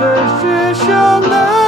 sześćdziesiąt lat.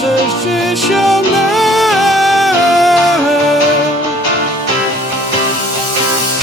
Sześćdziesiąt.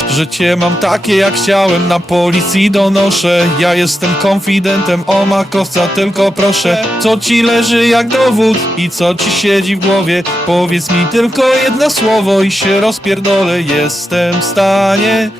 Życie mam takie jak chciałem, na policji donoszę. Ja jestem konfidentem. O makowca, tylko proszę. Co ci leży jak dowód? I co ci siedzi w głowie? Powiedz mi tylko jedno słowo i się rozpierdolę. Jestem w stanie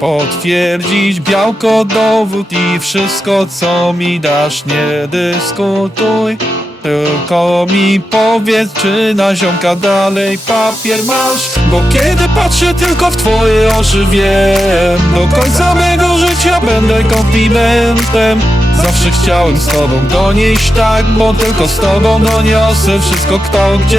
potwierdzić białko dowód I wszystko co mi dasz nie dyskutuj. Tylko mi powiedz, czy na ziomka dalej papier masz. Bo kiedy patrzę tylko w twoje oczy wiem Do końca mego życia będę komplimentem Zawsze chciałem z tobą donieść tak Bo tylko z tobą doniosę wszystko kto, gdzie,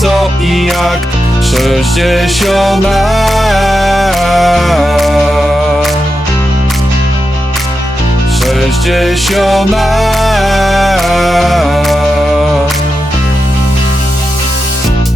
co i jak. Sześćdziesiąt lat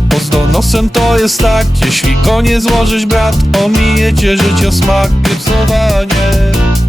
Pod nosem to jest tak, jeśli go nie złożysz brat Ominie cię życie smak, grypsowanie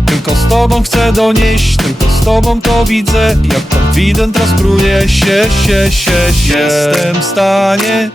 Tylko z tobą chcę donieść, tylko z tobą to widzę Jak konfident rozpruje się, się, się, się. Jestem w stanie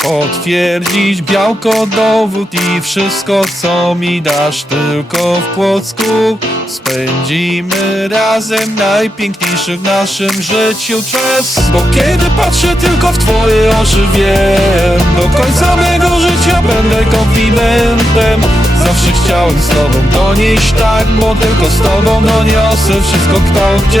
potwierdzić białko dowód i wszystko co mi dasz tylko w Płocku. Spędzimy razem najpiękniejszy w naszym życiu czas. Bo kiedy patrzę tylko w twoje oczy wiem Do końca mego życia będę komplimentem Zawsze chciałem z tobą donieść tak Bo tylko z tobą doniosę wszystko kto, gdzie,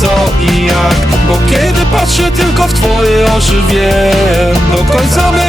co i jak. Bo kiedy patrzę tylko w twoje oczy wiem Do końca mego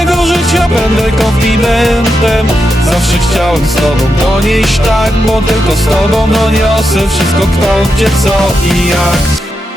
będę komplimentem Zawsze chciałem z tobą donieść tak Bo tylko z tobą doniosę wszystko kto, gdzie, co i jak.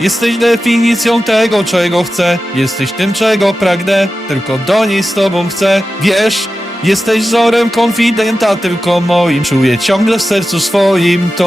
Jesteś definicją tego, czego chcę. Jesteś tym, czego pragnę. Tylko do niej z tobą chcę. Wiesz, jesteś wzorem konfidenta Tylko moim. Czuję ciągle w sercu swoim to.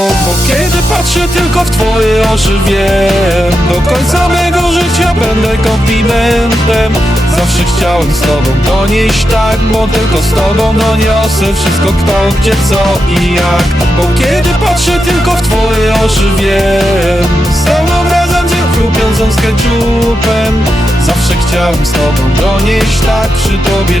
Bo kiedy patrzę tylko w twoje oczy wiem Do końca mego życia będę komplimentem Zawsze chciałem z tobą donieść tak Bo tylko z tobą doniosę wszystko kto, gdzie, co i jak. Bo kiedy patrzę tylko w twoje oczy wiem Z tobą razem zjem chrupiącą z ketchupem. Zawsze chciałem z tobą donieść tak Przy tobie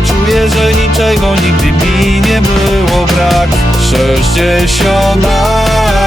czuję, że niczego nigdy mi nie było brak. Sześćdziesiąt lat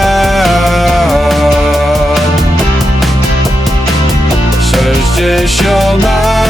Sześćdziesiąt lat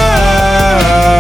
love